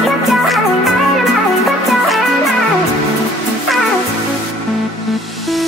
Put your hand out.